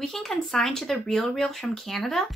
We can consign to the Real Real from Canada?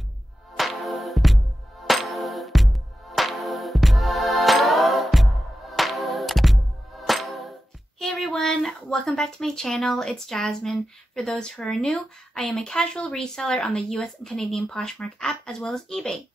Hey everyone, welcome back to my channel. It's Jasmine. For those who are new, I am a casual reseller on the US and Canadian Poshmark app as well as eBay.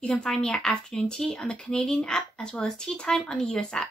You can find me at Afternoon Tea on the Canadian app as well as Tea Time on the US app.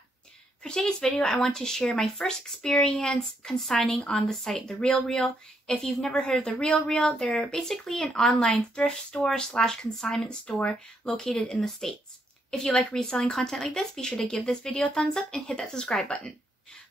For today's video, I want to share my first experience consigning on the site The Real Real. If you've never heard of The Real Real, they're basically an online thrift store slash consignment store located in the States. If you like reselling content like this, be sure to give this video a thumbs up and hit that subscribe button.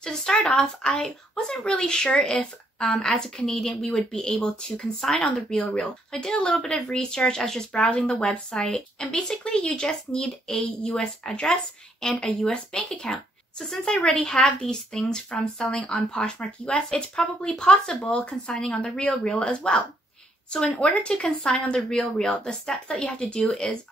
So to start off, I wasn't really sure if um, as a Canadian, we would be able to consign on the Real Real. So I did a little bit of research as just browsing the website, and basically you just need a US address and a US bank account. So since I already have these things from selling on Poshmark US, it's probably possible consigning on the Real Real as well. So in order to consign on the Real Real, the steps that you have to do is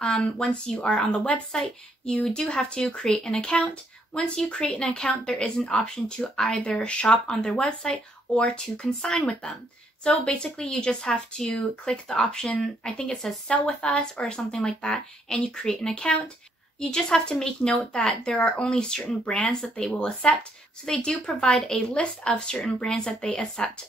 um, once you are on the website, you do have to create an account. Once you create an account, there is an option to either shop on their website or to consign with them. So basically you just have to click the option, I think it says sell with us or something like that, and you create an account. You just have to make note that there are only certain brands that they will accept. So they do provide a list of certain brands that they accept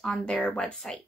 on their website.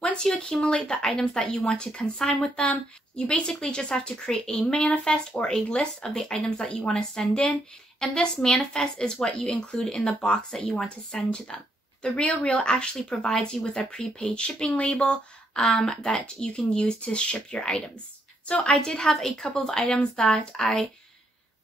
Once you accumulate the items that you want to consign with them, you basically just have to create a manifest or a list of the items that you want to send in. And this manifest is what you include in the box that you want to send to them. The Real Real actually provides you with a prepaid shipping label um, that you can use to ship your items. So I did have a couple of items that I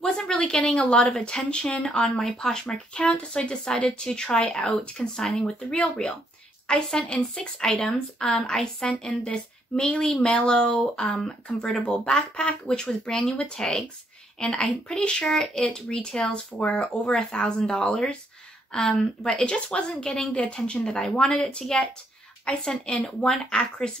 wasn't really getting a lot of attention on my Poshmark account, so I decided to try out consigning with the Real Real. I sent in six items. Um, I sent in this Meili Mellow um, convertible backpack, which was brand new with tags, and I'm pretty sure it retails for over a thousand dollars. Um, but it just wasn't getting the attention that I wanted it to get. I sent in one Akris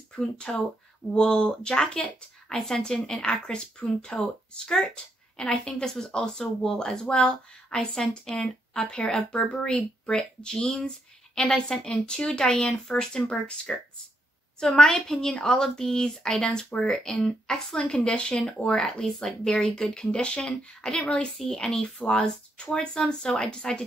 Punto wool jacket. I sent in an Akris Punto skirt and I think this was also wool as well. I sent in a pair of Burberry Brit jeans, and I sent in two Diane Furstenberg skirts. So in my opinion, all of these items were in excellent condition or at least like very good condition. I didn't really see any flaws towards them, so I decided to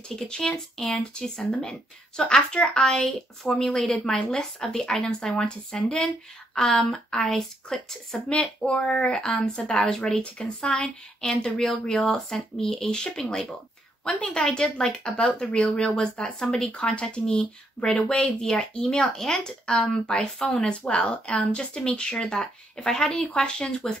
take a chance and to send them in. So after I formulated my list of the items that I want to send in, um, I clicked submit or um, said that I was ready to consign and the Real Real sent me a shipping label. One thing that I did like about the Real Real was that somebody contacted me right away via email and um, by phone as well, um, just to make sure that if I had any questions with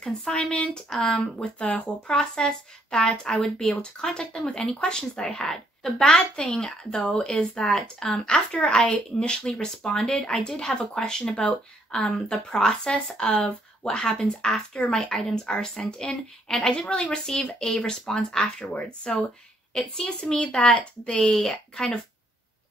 consignment, um, with the whole process, that I would be able to contact them with any questions that I had. The bad thing though is that um, after I initially responded, I did have a question about um, the process of what happens after my items are sent in, and I didn't really receive a response afterwards. So it seems to me that they kind of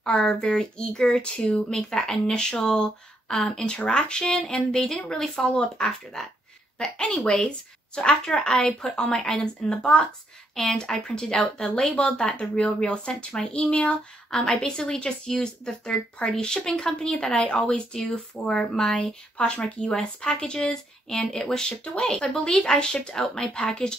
are very eager to make that initial um, interaction and they didn't really follow up after that. But anyways, so after I put all my items in the box and I printed out the label that the Real Real sent to my email, um, I basically just used the third party shipping company that I always do for my Poshmark US packages and it was shipped away. So I believe I shipped out my package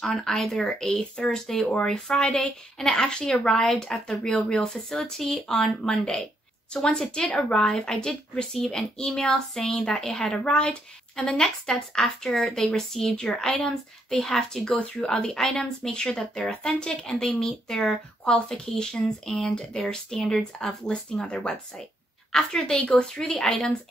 on either a Thursday or a Friday and it actually arrived at the Real Real facility on Monday. So once it did arrive, I did receive an email saying that it had arrived. And the next steps after they received your items, they have to go through all the items, make sure that they're authentic and they meet their qualifications and their standards of listing on their website. After they go through the items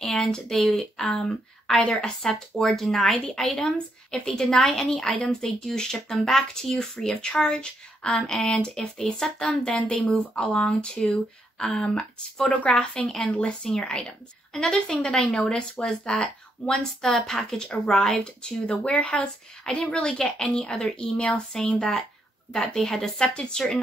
and they um, either accept or deny the items, if they deny any items, they do ship them back to you free of charge. Um, and if they accept them, then they move along to um, photographing and listing your items. Another thing that I noticed was that once the package arrived to the warehouse, I didn't really get any other email saying that that they had accepted certain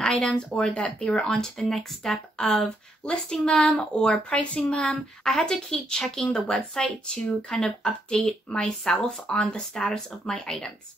items or that they were on to the next step of listing them or pricing them. I had to keep checking the website to kind of update myself on the status of my items.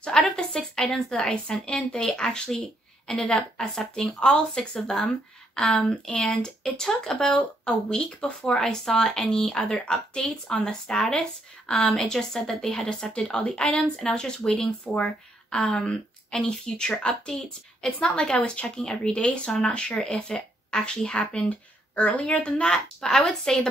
So out of the six items that I sent in, they actually ended up accepting all six of them Um, and it took about a week before I saw any other updates on the status. Um, it just said that they had accepted all the items and I was just waiting for um, any future updates. It's not like I was checking every day, so I'm not sure if it actually happened earlier than that, but I would say the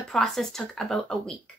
process took about a week.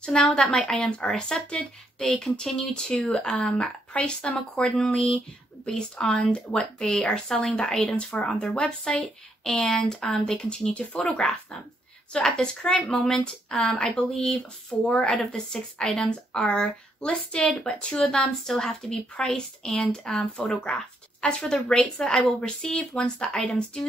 So now that my items are accepted, they continue to um, price them accordingly based on what they are selling the items for on their website, and um, they continue to photograph them. So at this current moment, um, I believe four out of the six items are listed, but two of them still have to be priced and um, photographed. As for the rates that I will receive once the items do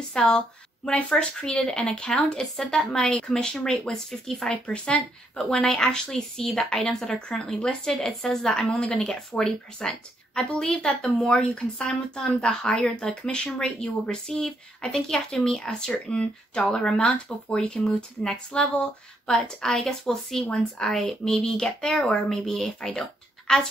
sell, when I first created an account, it said that my commission rate was 55%, but when I actually see the items that are currently listed, it says that I'm only going to get 40%. I believe that the more you consign with them, the higher the commission rate you will receive. I think you have to meet a certain dollar amount before you can move to the next level, but I guess we'll see once I maybe get there or maybe if I don't. As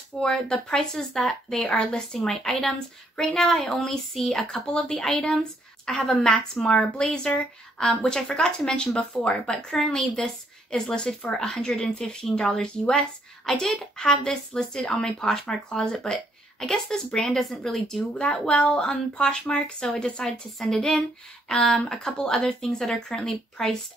for the prices that they are listing my items, right now I only see a couple of the items. I have a Max Mara blazer, um, which I forgot to mention before, but currently this is listed for $115 US. I did have this listed on my Poshmark closet, but I guess this brand doesn't really do that well on Poshmark, so I decided to send it in. Um, a couple other things that are currently priced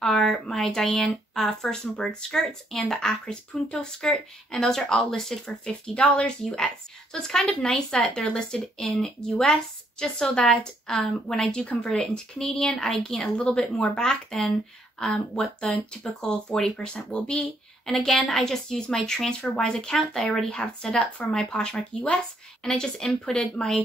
are my Diane uh, Furstenberg skirts and the Akris Punto skirt, and those are all listed for $50 US. So it's kind of nice that they're listed in US, just so that um, when I do convert it into Canadian, I gain a little bit more back than um, what the typical 40% will be. And again, I just used my TransferWise account that I already have set up for my Poshmark US, and I just inputted my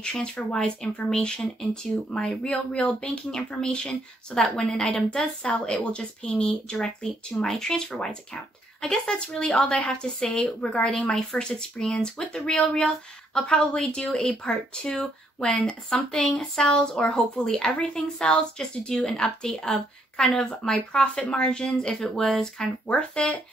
TransferWise information into my real real banking information so that when an item does sell, it will just pay me directly to my TransferWise account. I guess that's really all that I have to say regarding my first experience with the Real Real. I'll probably do a part two when something sells or hopefully everything sells just to do an update of kind of my profit margins, if it was kind of worth it.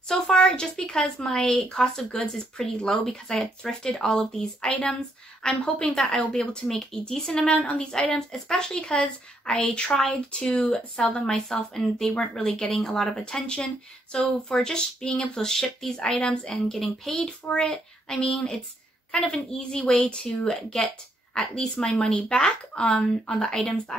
So far, just because my cost of goods is pretty low because I had thrifted all of these items, I'm hoping that I will be able to make a decent amount on these items, especially because I tried to sell them myself and they weren't really getting a lot of attention. So for just being able to ship these items and getting paid for it, I mean, it's kind of an easy way to get at least my money back um, on the items that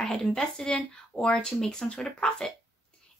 I had invested in or to make some sort of profit.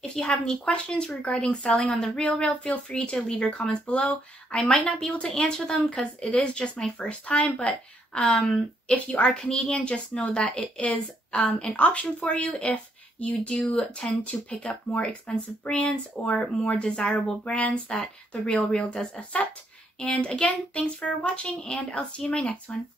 If you have any questions regarding selling on the RealReal, feel free to leave your comments below. I might not be able to answer them because it is just my first time, but um, if you are Canadian, just know that it is um, an option for you if you do tend to pick up more expensive brands or more desirable brands that the real real does accept. And again, thanks for watching and I'll see you in my next one.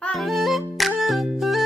Bye.